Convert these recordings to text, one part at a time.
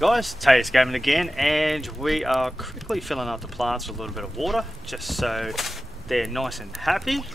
Guys, Tais Gaming again, and we are quickly filling up the plants with a little bit of water, just so they're nice and happy.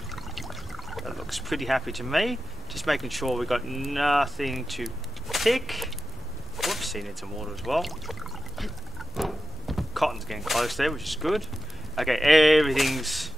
That looks pretty happy to me. Just making sure we got nothing to pick. Whoops, he needs some water as well. Cotton's getting close there, which is good. Okay, everything's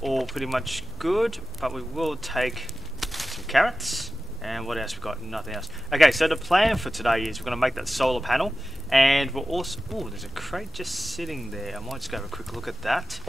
all pretty much good, but we will take some carrots. And what else we got? Nothing else. Okay, so the plan for today is we're going to make that solar panel. And we're also... Oh, there's a crate just sitting there. I might just go have a quick look at that.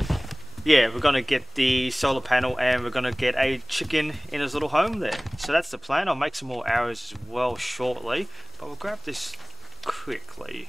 Yeah, we're going to get the solar panel and we're going to get a chicken in his little home there. So that's the plan. I'll make some more arrows as well shortly. But we'll grab this quickly.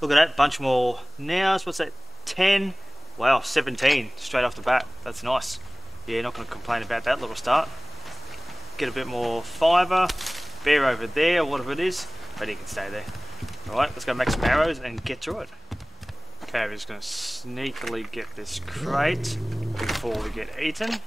Look at that, bunch more nows. What's that? 10? Wow, 17 straight off the bat. That's nice. Yeah, not going to complain about that little start get a bit more fibre, bear over there, whatever it is, but he can stay there. Alright, let's go make some arrows and get to it. Okay, we're just going to sneakily get this crate before we get eaten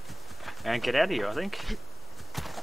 and get out of here, I think.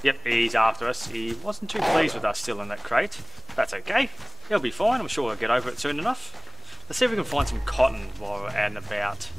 Yep, he's after us. He wasn't too pleased with us still in that crate. That's okay. He'll be fine. I'm sure we'll get over it soon enough. Let's see if we can find some cotton while we're out and about.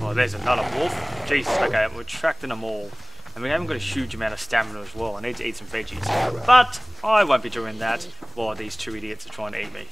Oh, there's another wolf. Jesus, okay, we're tracking them all. And we haven't got a huge amount of stamina as well. I need to eat some veggies. But I won't be doing that while these two idiots are trying to eat me.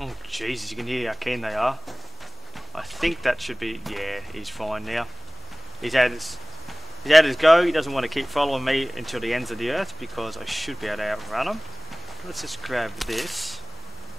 Oh, Jesus, you can hear how keen they are. I think that should be... Yeah, he's fine now. He's had his... He's had his go. He doesn't want to keep following me until the ends of the earth because I should be able to outrun him. Let's just grab this.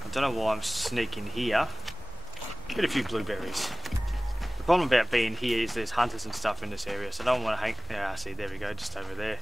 I don't know why I'm sneaking here. Get a few blueberries. The problem about being here is there's hunters and stuff in this area, so I don't want to hang... Yeah, see, there we go, just over there.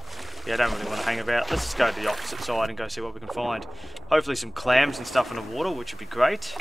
Yeah, I don't really want to hang about. Let's just go to the opposite side and go see what we can find. Hopefully some clams and stuff in the water, which would be great.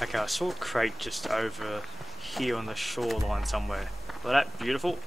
Okay, I saw a crate just over here on the shoreline somewhere. Look at that beautiful.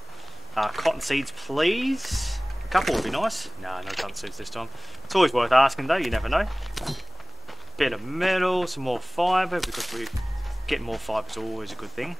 Uh, cotton seeds, please. A couple would be nice. No, no cotton seeds this time. It's always worth asking, though. You never know. Bit of metal, some more fibre, because we get more fibre is always a good thing.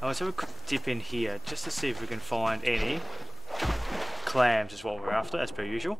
Let's have a quick dip in here just to see if we can find any clams is what we're after as per usual.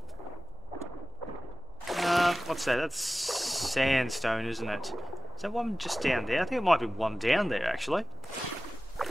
Uh, what's that? That's sandstone, isn't it? Is that one just down there? I think it might be one down there actually.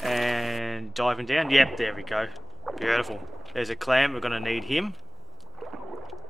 And diving down. Yep, there we go. Beautiful. There's a clam. We're going to need him.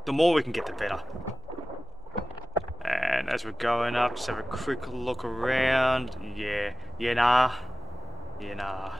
The more we can get, the better. And as we're going up, just have a quick look around. Yeah, yeah, nah. Yeah, nah.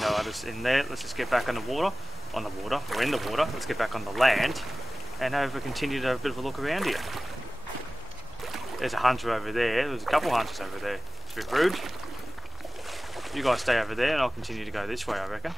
No others in there. Let's just get back on the water. On the water. We're in the water. Let's get back on the land. And have a continue to have a bit of a look around here. There's a hunter over there. There's a couple hunters over there. It's a bit rude. You guys stay over there and I'll continue to go this way, I reckon.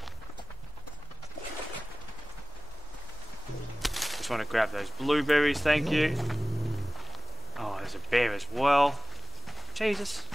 Just want to grab those blueberries, thank you. Oh, there's a bear as well. Jesus.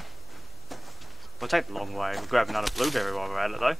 We'll take the long way. We'll grab another blueberry while we're at it though.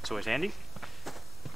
It's always handy.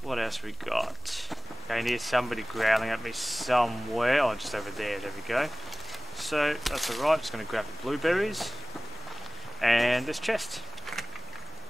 What else we got? Okay, there's somebody growling at me somewhere. Oh, just over there. There we go. So, that's alright. Just going to grab the blueberries. And this chest.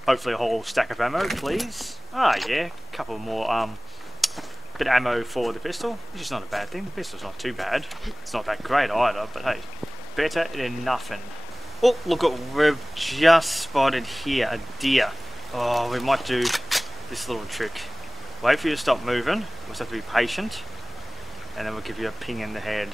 Hopefully a whole stack of ammo, please. Ah, yeah. A couple more, um, bit of ammo for the pistol, which is not a bad thing. The pistol's not too bad. It's not that great either, but hey, better than nothing. Oh, look we've just spotted here, a deer. Oh, we might do this little trick. Wait for you to stop moving. We'll just have to be patient. And then we'll give you a ping in the head.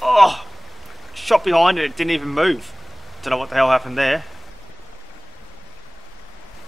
Oh! Shot behind it, it didn't even move. Don't know what the hell happened there.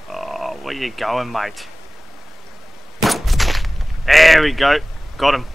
Oh, where you going, mate? There we go. Got him.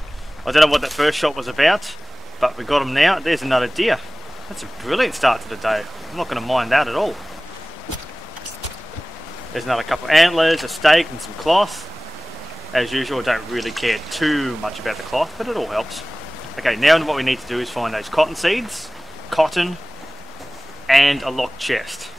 I don't know what that first shot was about. But we got them now. There's another deer. That's a brilliant start to the day. I'm not going to mind that at all. There's another couple antlers, a steak and some cloth. As usual, I don't really care too much about the cloth, but it all helps. Okay, now what we need to do is find those cotton seeds, cotton, and a locked chest.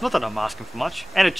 Not that I'm asking for much. And a...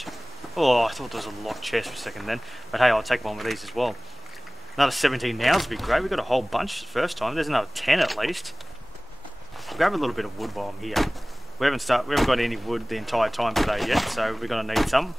Oh, I thought there was a locked chest for a second then. But hey, I'll take one of these as well. Another 17 nows would be great. We got a whole bunch first time. There's another 10 at least. I'll grab a little bit of wood while I'm here. We haven't start. We haven't got any wood the entire time today yet, so we're gonna need some.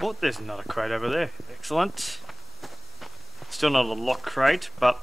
Oh, there's another crate over there. Excellent. Still not a lock crate, but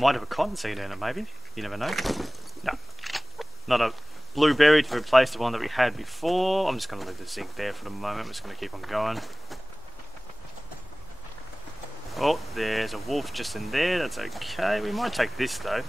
might have a cotton seed in it, maybe. You never know. No. Not a blueberry to replace the one that we had before. I'm just going to leave the zinc there for the moment. I'm just going to keep on going. Oh, there's a wolf just in there. That's okay. We might take this, though.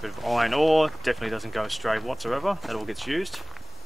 Bit of iron ore. Definitely doesn't go astray whatsoever. That all gets used.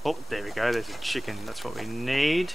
Oh, there we go. There's a chicken. That's what we need.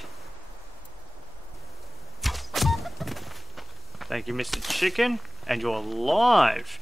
Thank you, Mr. Chicken. And you're alive.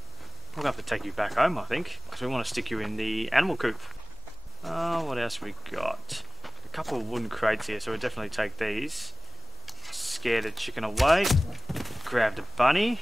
We're going to have to take you back home, I think. Because we want to stick you in the animal coop. Oh, what else we got? A couple of wooden crates here, so we'll definitely take these. Scare the chicken away. Grab the bunny.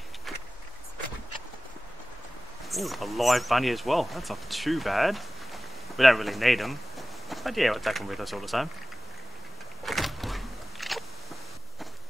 Ooh, a live bunny as well. That's not too bad. We don't really need them. But yeah, we'll take them with us all the same.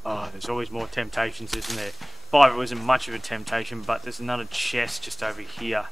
Oh, there's always more temptations, isn't there? Five wasn't much of a temptation, but there's another chest just over here.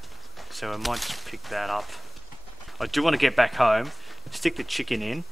So I might just pick that up. I do want to get back home, stick the chicken in,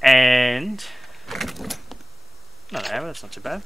and... No, no, that's not too bad.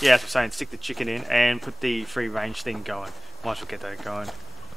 Yeah, as I'm saying, stick the chicken in and put the free range thing going. Might as well get that going.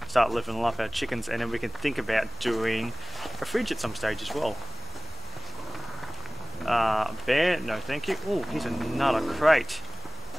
Start living up our chickens, and then we can think about doing a fridge at some stage as well. Uh, bear, no thank you. Oh, here's another crate.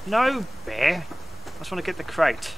No, bear. I just want to get the crate.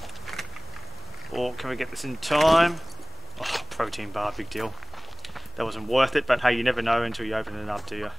Or can we get this in time? Oh, protein bar, big deal. That wasn't worth it, but hey, you never know until you open it up, do you?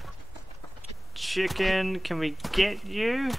Chicken, can we get you?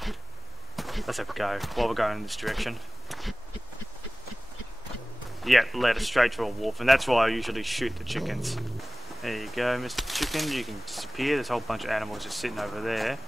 Let's have a go while we're going in this direction. Yep, led us straight to a wolf, and that's why I usually shoot the chickens. There you go, Mr. Chicken. You can disappear. There's a whole bunch of animals just sitting over there.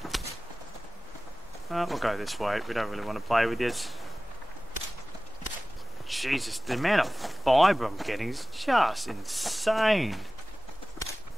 Uh, we'll go this way. We don't really want to play with this. Jesus, the amount of fibre I'm getting is just insane.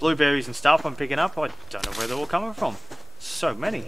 Blueberries and stuff I'm picking up, I don't know where they're all coming from. So many.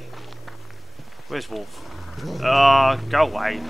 Where's Wolf? Oh, go away.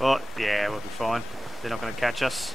Oh, yeah, we'll be fine. They're not going to catch us.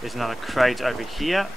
There's another crate over here.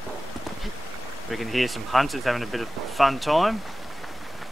We can hear some hunters having a bit of fun time.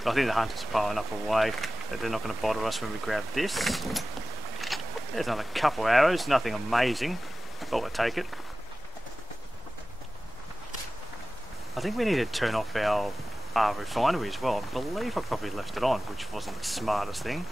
I think the hunters are piling up away that they're not going to bother us when we grab this. There's another couple arrows, nothing amazing, but we'll take it. I think we need to turn off our refinery as well. I believe I probably left it on, which wasn't the smartest thing.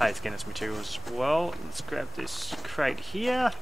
Hey, it's getting us materials as well. Let's grab this crate here.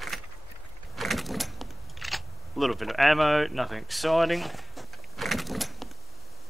A little bit of ammo, nothing exciting.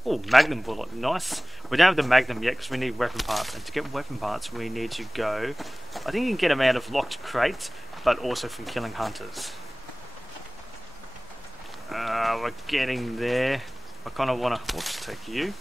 Oh, magnum bullet, nice. We don't have the magnum yet because we need weapon parts. And to get weapon parts, we need to go... I think you can get them out of locked crates, but also from killing hunters. Uh, we're getting there. I kind of want to... Whoops, take you.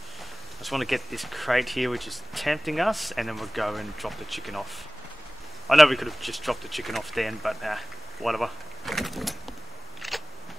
I just want to get this crate here, which is tempting us, and then we'll go and drop the chicken off. I know we could have just dropped the chicken off then, but uh, whatever.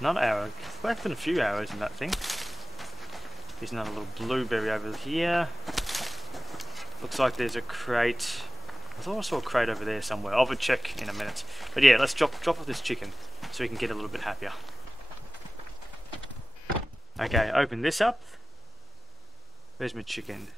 Another arrow. Collecting a few arrows in that thing. There's another little blueberry over here. Looks like there's a crate. I thought I saw a crate over there somewhere. I'll check in a minute. But yeah, let's drop drop off this chicken so we can get a little bit happier. Okay, open this up. Where's my chicken?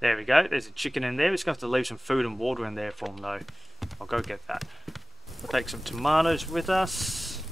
There we go. There's a chicken in there. We're just going to have to leave some food and water in there for him, though. I'll go get that. We'll take some tomatoes with us.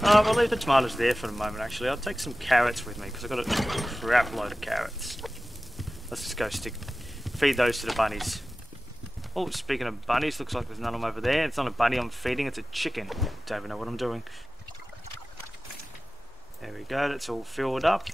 Uh, we'll leave the tomatoes there for the moment, actually. I'll take some carrots with me, because I've got a crap load of carrots. Let's just go stick... Feed those to the bunnies. Oh, speaking of bunnies, looks like there's none of them over there. It's not a bunny I'm feeding, it's a chicken. Don't even know what I'm doing. There we go, that's all filled up.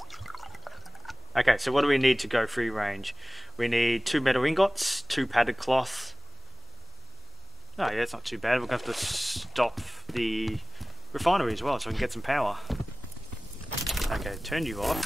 Okay, so what do we need to go free range? We need two metal ingots, two padded cloth. Oh yeah, it's not too bad. We're going to have to stop the refinery as well so we can get some power. Okay, turn you off.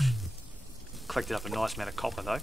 Collected up a nice amount of copper though.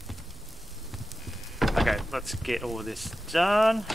Okay, let's get all this done.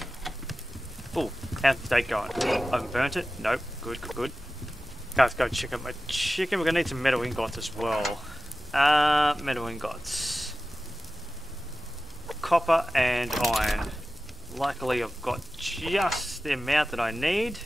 Oh, how's the steak going? I haven't burnt it? Nope. Good, good, good. Guys, go check out my chicken. We're gonna need some metal ingots as well. Uh, metal ingots. Copper and iron. Luckily I've got just the amount that I need.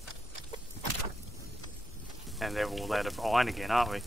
And they're all out of iron again, aren't we?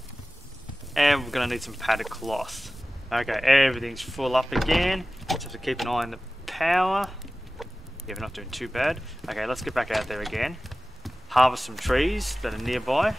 And we're going to need some padded cloth. Okay, everything's full up again. Just have to keep an eye on the power. Yeah, we're not doing too bad. Okay, let's get back out there again. Harvest some trees that are nearby.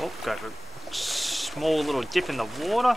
Oh, go for a small little dip in the water.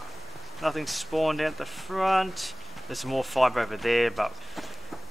Nothing spawned out the front. There's some more fibre over there, but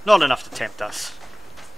not enough to tempt us.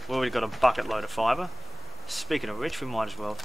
We've already got a bucket load of fibre. Speaking of which, we might as well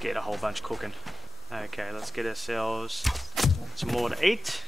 get a whole bunch cooking. Okay, let's get ourselves some more to eat.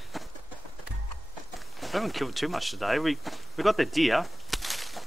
We haven't killed too much today. We we got the deer,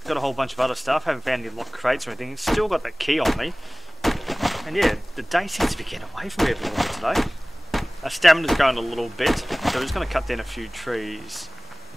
got a whole bunch of other stuff. Haven't found any locked crates or anything. Still got that key on me. And yeah, the day seems to be getting away from me a little bit today. Our stamina's going a little bit, so we're just going to cut down a few trees.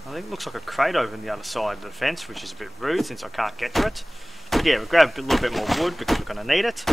I think it looks like a crate over on the other side of the fence, which is a bit rude since I can't get to it. But yeah, we'll grab a little bit more wood because we're going to need it.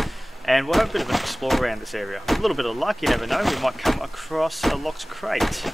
And we'll have a bit of an explore around this area. A little bit of luck, you never know, we might come across a locked crate.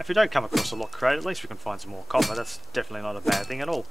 If we don't come across a locked crate, at least we can find some more copper. That's definitely not a bad thing at all.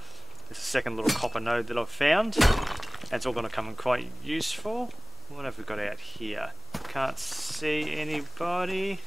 It's a second little copper node that I've found. And it's all going to come in quite useful. What have we got out here? Can't see anybody.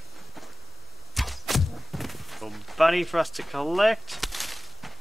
Little bunny for us to collect.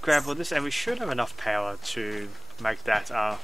Grab all this, and we should have enough power to make that uh,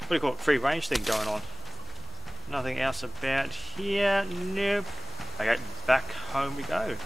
what do you call it, free range thing going on. Nothing else about here, nope. Okay, back home we go.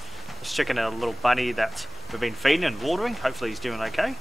Just checking out a little bunny that we've been feeding and watering. Hopefully he's doing okay.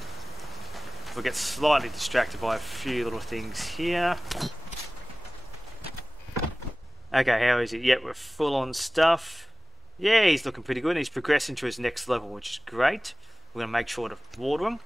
We'll get slightly distracted by a few little things here. Okay, how is he? Yep, we're full on stuff. Yeah, he's looking pretty good. He's progressing to his next level, which is great. We're going to make sure to water him.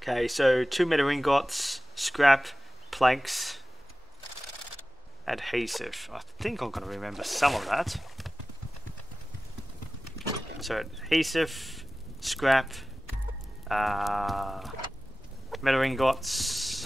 Okay, so two metal ingots, scrap, planks, adhesive. I think I'm going to remember some of that. So adhesive, scrap, uh, metal ingots.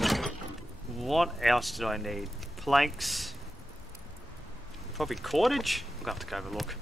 What else did I need? Planks. Probably cordage? To have to go have a look.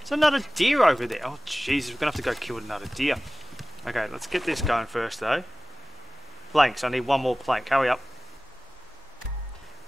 There's another deer over there. Oh, Jesus, we're going to have to go kill another deer. Okay, let's get this going first, though. Planks. I need one more plank. Hurry up.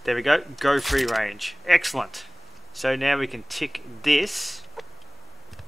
There we go. Go free range. Excellent. So now we can tick this.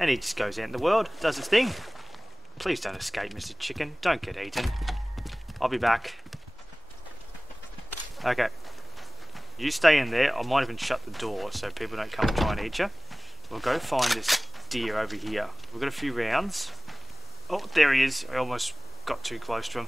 And he just goes out in the world. Does its thing. Please don't escape, Mr. Chicken. Don't get eaten. I'll be back. Okay. You stay in there. I might even shut the door so people don't come and try and eat you. We'll go find this deer over here. We've got a few rounds. Oh, there he is. I almost got too close to him.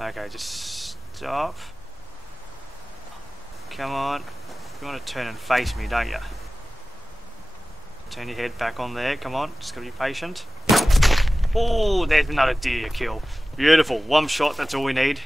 Okay, just stop. Come on. You want to turn and face me, don't you? Turn your head back on there. Come on. Just gotta be patient. Oh, there's another deer kill. Beautiful. One shot. That's all we need.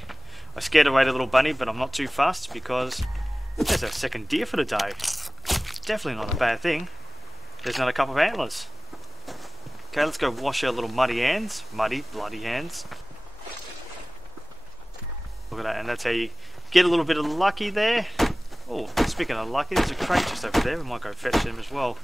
I scared away the little bunny, but I'm not too fast because there's a second deer for the day. Definitely not a bad thing. There's another couple of antlers. Okay, let's go wash our little muddy hands. Muddy, bloody hands. Look at that, and that's how you get a little bit of lucky there. Oh, speaking of lucky, there's a crate just over there. We might go fetch them as well.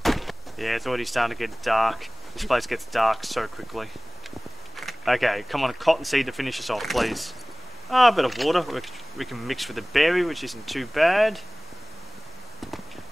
Yeah, it's already starting to get dark. This place gets dark so quickly. Okay, come on, a cottonseed to finish us off, please. Ah, a bit of water we can mix with the berry, which isn't too bad.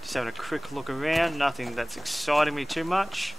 Just having a quick look around, nothing that's exciting me too much.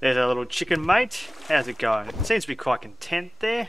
There's our little chicken mate. How's it going? It seems to be quite content there.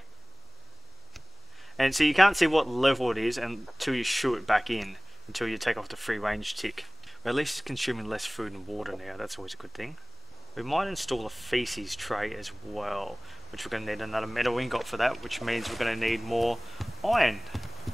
And so you can't see what level it is until you shoot it back in, until you take off the free range tick. At least it's consuming less food and water now, that's always a good thing. We might install a feces tray as well, which we're going to need another metal ingot for that, which means we're going to need more iron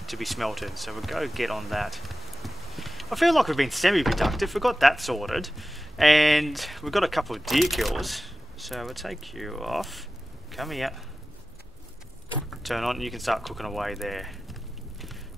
to be smelted, so we'll go get on that. I feel like we've been semi-productive, we've got that sorted. And we've got a couple of deer kills. So we'll take you off. Come here. Turn on and you can start cooking away there.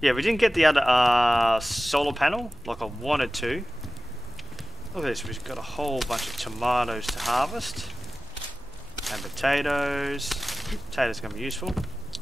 Yeah, we didn't get the other uh, solar panel like I wanted to. Look at this, we've got a whole bunch of tomatoes to harvest. And potatoes. Potatoes going to be useful.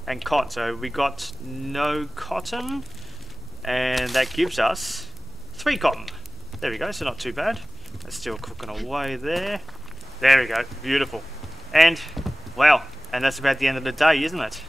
And cotton, so we got no cotton. And that gives us three cotton. There we go, so not too bad. It's still cooking away there. There we go. Beautiful. And, wow. And that's about the end of the day, isn't it?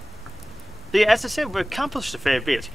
So yeah, as I said, we've accomplished a fair bit.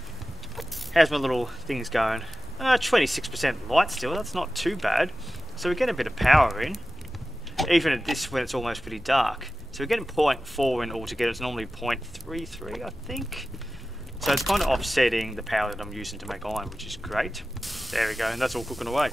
How's my little things going? Uh, 26% light still, that's not too bad. So we get a bit of power in, even at this when it's almost pretty dark. So we're getting 0.4 in altogether, it's normally 0.33 I think. So it's kind of offsetting the power that I'm using to make iron, which is great. There we go, and that's all cooking away.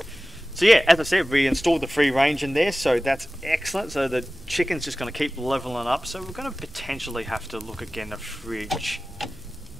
So yeah, as I said, we installed the free range in there, so that's excellent. So the chicken's just going to keep leveling up. So we're going to potentially have to look again the fridge.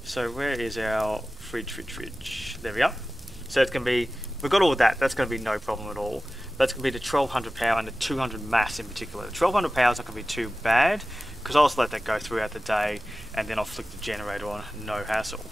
So where is our fridge, fridge, fridge? There we are. So it's going to be, we've got all that. That's going to be no problem at all. That's going to be the 1200 power and the 200 mass in particular. The 1200 power is not going to be too bad because I'll just let that go throughout the day and then I'll flick the generator on, no hassle.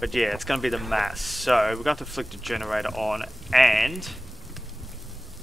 But yeah, it's going to be the mass. So we're going to flick the generator on and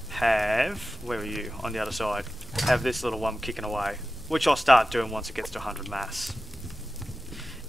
have, where are you, on the other side, have this little one kicking away. Which I'll start doing once it gets to 100 mass.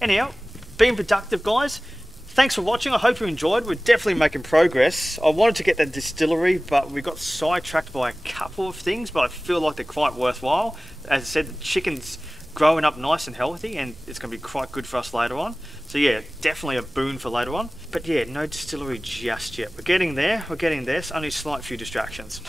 Anyhow, being productive guys, thanks for watching. I hope you enjoyed. We're definitely making progress. I wanted to get that distillery, but we got sidetracked by a couple of things, but I feel like they're quite worthwhile. As I said, the chickens growing up nice and healthy and it's going to be quite good for us later on. So yeah, definitely a boon for later on. But yeah, no distillery just yet. We're getting there, we're getting there. Only slight few distractions.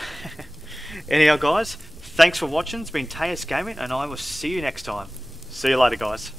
Anyhow guys, thanks for watching. It's been Tais Gaming and I will see you next time. See you later guys.